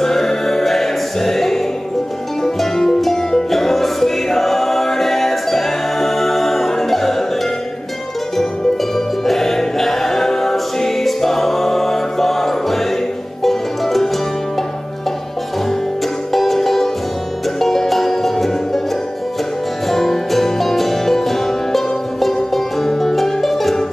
say,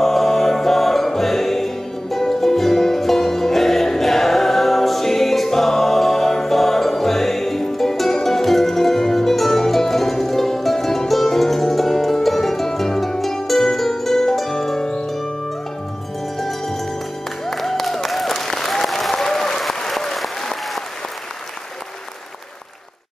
Oh.